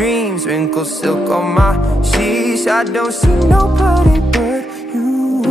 dreams, wrinkled silk on my sheets, I don't see nobody but you.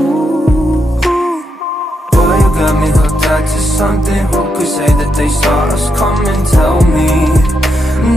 Boy, you got me hooked on to something. Who could say that they saw us coming? Tell me,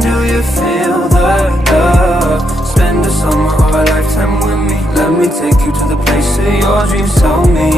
do you feel the love? Spend a summer or a lifetime with me. Let me take you to the place of your dreams. Tell me,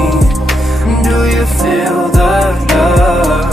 do you feel the love?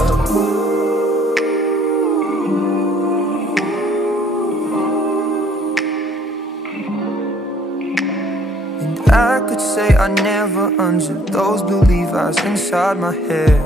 I could say I never undid those blue Levi's inside my head.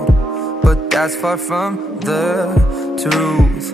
But that's far from the truth.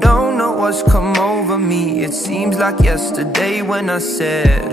Don't know what's come over me. It seems like yesterday when I said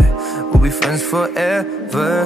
We'll be friends forever.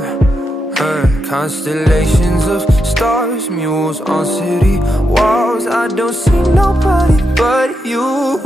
Her constellations of stars Mules on city walls. I don't see nobody but you.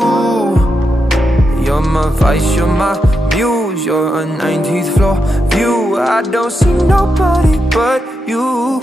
You're my vice, you're my muse You're a 19th floor view I don't see nobody but you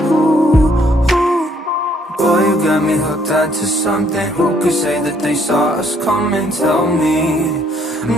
Boy, you got me hooked onto something Who could say that they saw us coming? Tell me,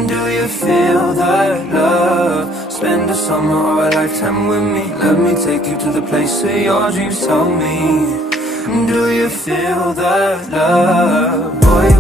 do you feel that love? Spend a summer or a lifetime with me Let me take you to the place of your dreams Tell me, do you feel that love? Boy,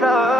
love.